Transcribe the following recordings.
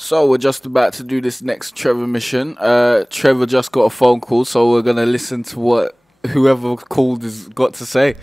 So we're just about to do this next Trevor mission. Uh, Trevor just got a phone call, so we're gonna listen to what whoever called has got to say.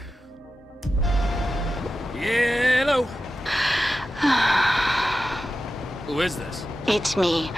Yeah, Hello. Who is this? It's me.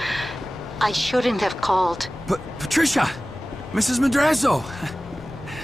I shouldn't have called. But Patricia, Mrs. Madrazo.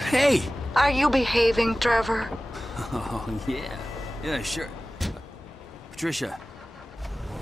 Hey. Are you behaving, Trevor? Oh yeah, yeah, sure. Patricia,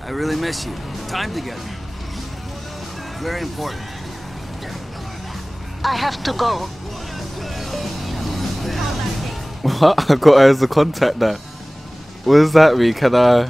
I really miss you. Time together. Very important. I have to go. What? I got her as a contact now. What does that mean? Can I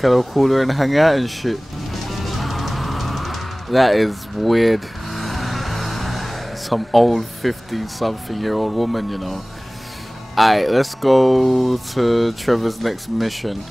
can I call her and hang out and shit? That is weird. Some old 50 something year old woman, you know. Alright, let's go to Trevor's next mission.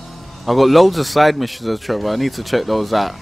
I've got loads of side missions as Trevor. I need to check those out.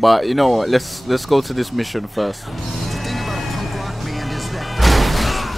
But you know what? Let's let's go to this mission first.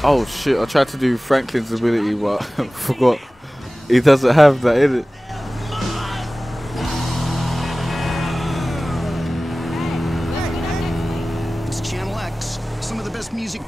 Oh shit! I tried to do Franklin's ability, but forgot. He doesn't have that in it.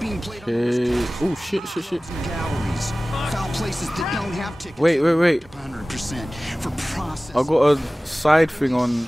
Okay. Oh shit! Shit! Shit! galleries. Foul places that don't have tickets. Wait! Wait! Wait! 100% for process. I got a side thing on.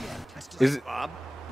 Is it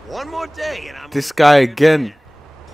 one more day and I'm this guy again?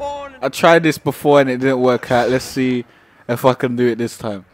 I tried this before and it didn't work out. Let's see if I can do it this time.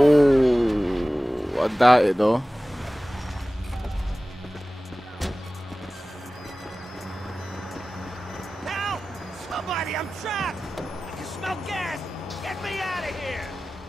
Oh, I doubt it though.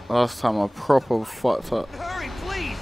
Last time I proper fucked up. Hurry, please!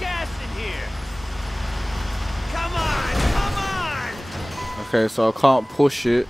Gas in here! Come on! Come on! Okay, so I can't push it.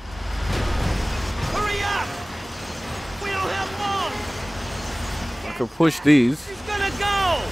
Hurry up! We don't have long! I can push these. He's gonna go!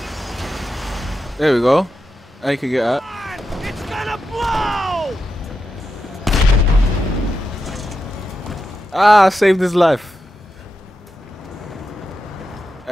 There we go. I can get out. It's gonna blow! Ah, I saved his life.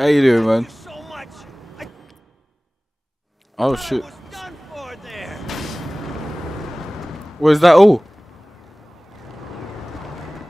How you doing, man? So much! I Oh shit. was done for there! Where's that? Oh.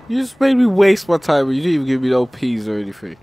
You just made me waste my time. You didn't even give me no peas or anything.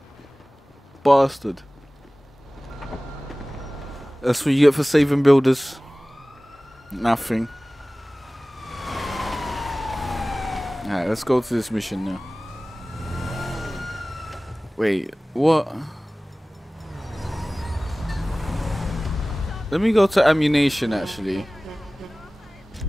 Bastard. That's what you get for saving builders. Nothing. Alright, let's go to this mission now. Wait, what? Let me go to ammunition actually.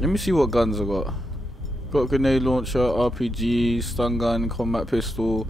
Let me see what guns I got. Got grenade launcher, RPG, stun gun, combat pistol,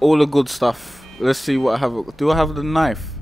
all the good stuff. Let's see what I have. Do I have the knife?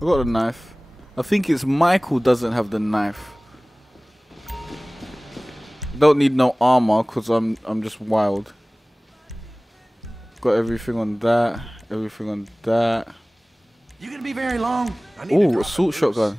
I got the knife. I think it's Michael doesn't have the knife. Don't need no armor because I'm I'm just wild. Got everything on that. Everything on that. You gonna be very long? I Ooh, assault shotgun.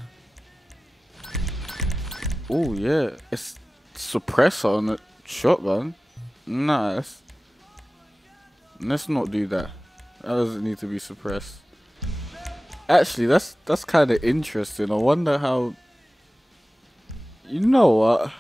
Ooh, yeah. It's suppressor on the shotgun. Nice. Let's not do that. That doesn't need to be suppressed. Actually, that's that's kind of interesting. I wonder how. You know what?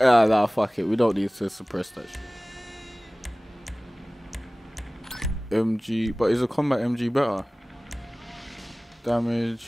Ah, nah, fuck it. We don't need to suppress that shit. MG, but is a combat MG better? Damage.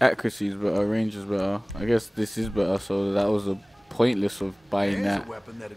Accuracy is better, range is better. I guess this is better, so that was a pointless of buying that.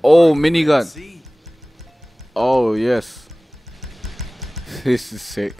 Oh, minigun. Oh, yes. this is sick.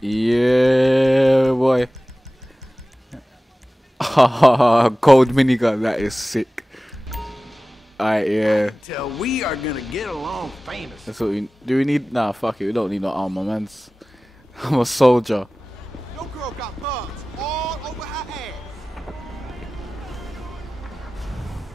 Yeah, boy. Gold minigun, that is sick. Alright, yeah. Tell we are gonna get along famous. That's what we do. We need nah, fuck it. We don't need no armor, man. I'm a soldier. Your girl got bugs all over her ass.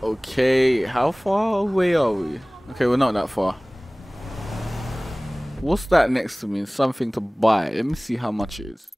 Okay, how far away are we? Okay, we're not that far. What's that next to me? Something to buy. Let me see how much it is.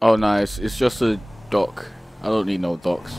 Oh, nice. It's just a dock. I don't need no docks.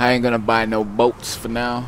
I ain't gonna buy no boats for now.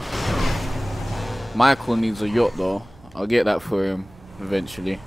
Michael needs a yacht though. I'll get that for him eventually.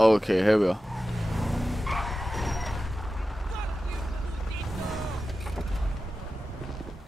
Oh, okay, here we are.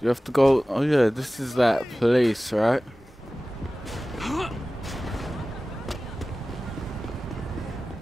You have to go. Oh, yeah, this is that place, right?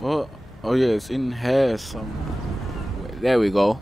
What? Oh, yeah, it's in here somewhere. Wait, there we go.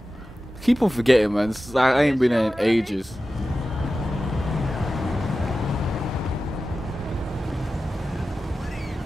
Keep on forgetting, man. This is- I ain't been there in ages.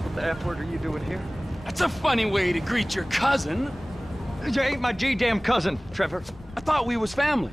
What the F word are you doing here? That's a funny way to greet your cousin. You ain't my G-damn cousin, Trevor. I thought we was family.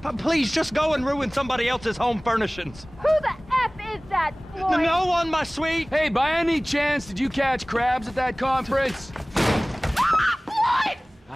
But please, just go and ruin somebody else's home furnishings. Who the F is that, Floyd? No one, my sweet. Hey, by any chance, did you catch crabs at that conference?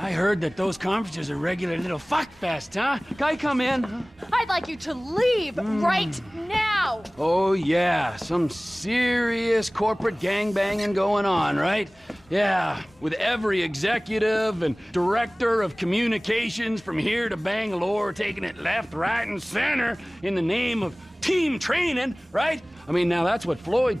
I heard that those conferences are regular little fuck fest, huh? Guy, come in. I'd like you to leave right now. Oh, yeah, some serious corporate gangbanging going on, right? Yeah, with every executive and director of communications from here to Bangalore taking it left, right, and center in the name of team training, right? I mean, now that's what Floyd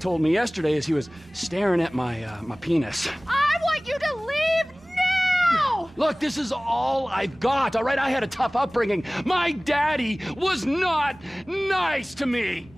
told me yesterday as he was staring at my, uh, my penis. I want you to leave Look, this is all I've got, all right? I had a tough upbringing. My daddy was not nice to me.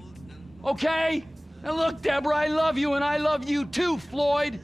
Okay? Now look, Deborah, I love you and I love you too, Floyd.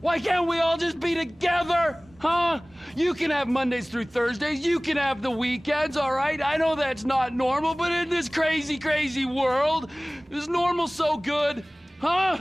Why can't we all just be together? Huh? You can have Mondays through Thursdays. You can have the weekends, all right? I know that's not normal, but in this crazy, crazy world, is normal so good? Huh?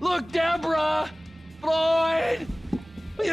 Look, Deborah,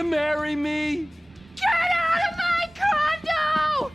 you marry me? Get out of my condo!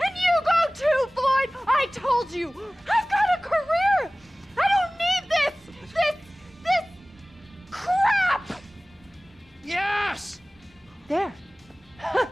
And you go too, Floyd! I told you! I've got a career! I don't need this! This. this. crap! Yes! There.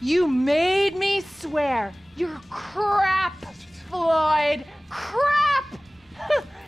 you made me swear. You're crap, Floyd! Crap!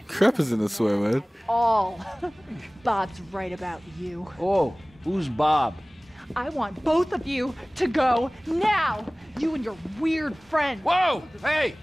Crap is in the swear word. All. Bob's right about you. Oh, who's Bob? I want both of you to go now. You and your weird friend. Whoa! Hey!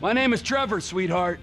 My name is Trevor, sweetheart.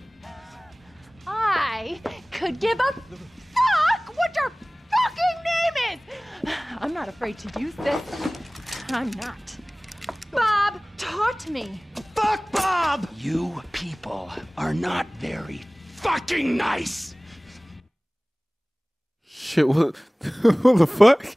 I could give a fuck what your fucking name is. I'm not afraid to use this. I'm not. Bob, taught me. Fuck Bob! You people are not very fucking nice! Shit, what? what the fuck?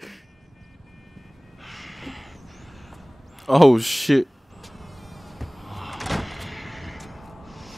Oh shit.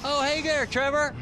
Oh, hey there, Trevor.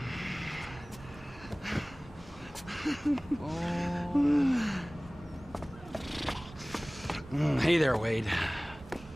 Mm, hey there, Wade.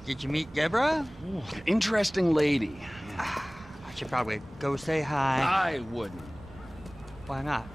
Did you meet Deborah? Interesting lady. I should probably go say hi. I wouldn't. Why not?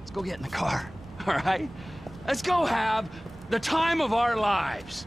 Let's go get in the car, all right? Let's go have the time of our lives.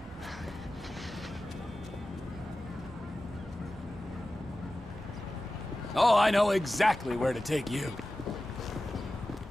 Oh, I know exactly where to take you.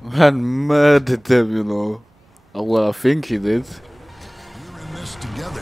Man murdered them, you know. Uh, Well, I think he did. We're in this together,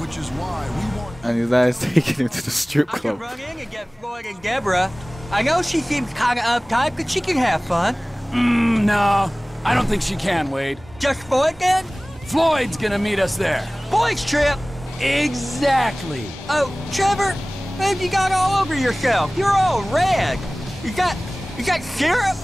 which is why we want And his ass taking him to the strip I can club. run in and get Floyd and Deborah. I know she seems kind of uptight, but she can have fun. Mm, no, I don't think she can, Wade. Just Floyd then? Floyd's gonna meet us there. Boys trip. Exactly. Oh, Trevor, have you got all over yourself? You're all red. You got, you got syrup?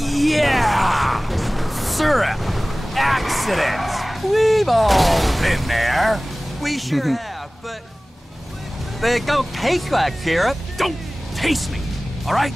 Yeah! Syrup. Accidents. We've all been there. We sure have, but, but it don't taste like syrup. Don't taste me, all right?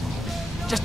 Just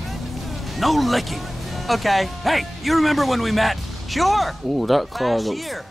no licking. Okay, Hey, you remember when we met? sure. Ooh, that car Last looks. year,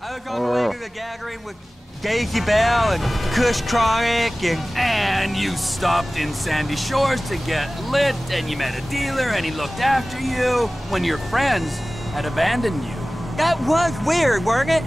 I was on the way to the gathering with Daisy Bell and Kush Chronic and And you stopped in Sandy Shores to get lit, and you met a dealer, and he looked after you when your friends had abandoned you. that was weird, weren't it?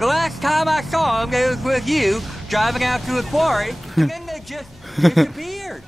The last time I saw him, it was with you driving out to the quarry, and then they just disappeared.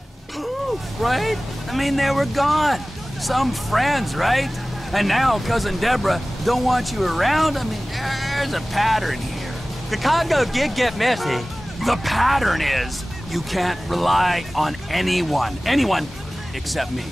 right? I mean, they were gone. Some friends, right? And now cousin Deborah don't want you around. I mean, there's a pattern here. The condo did get messy. The pattern is you can't rely on anyone, anyone except me.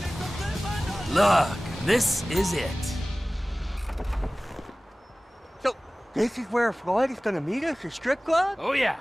Look, this is it. So, This is where Floyd is gonna meet us, a strip club? Oh, yeah.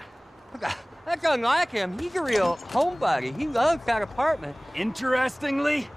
That's unlike him. He's a real homebody. He loves that apartment. Interestingly,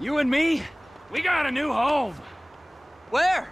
you and me, we got a new home. Where?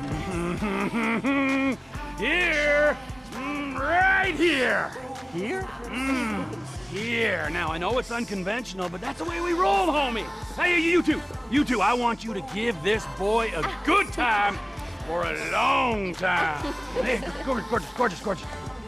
here. Mm, right here. Here? Mm, here. Now, I know it's unconventional, but that's the way we roll, homie. Hey, you two. You two, I want you to give this boy a good time for a long time. Hey, gorgeous, gorgeous, gorgeous, gorgeous.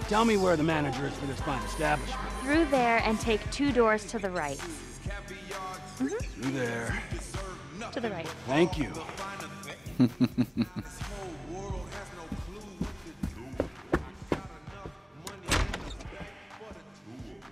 Tell me where the manager is for this fine establishment. Through there and take two doors to the right. Mm-hmm. Through there. To the right. Thank you.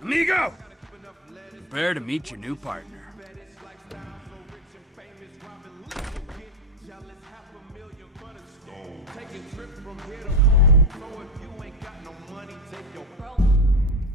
Amigo! Prepare to meet your new partner.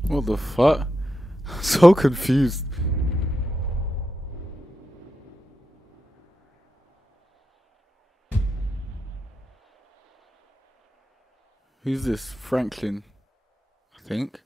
What the fuck? so confused. Who's this? Franklin, I think.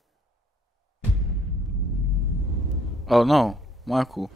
Oh no, Michael.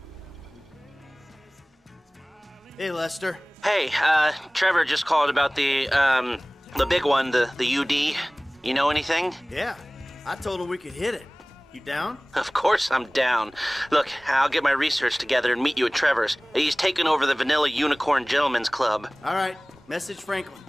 Hey, Lester. Hey, uh, Trevor just called about the, um, the big one, the, the UD. You know anything? Yeah, I told him we could hit it. You down? Of course I'm down. Look, I'll get my research together and meet you at Trevor's. He's taking over the Vanilla Unicorn Gentlemen's Club. All right, message Franklin.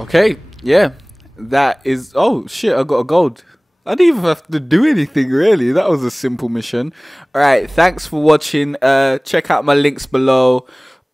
Okay, yeah. That is. Oh shit! I got a gold. I didn't even have to do anything really. That was a simple mission. All right, thanks for watching. Uh, check out my links below.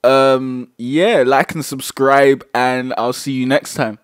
Um, yeah, like and subscribe, and I'll see you next time.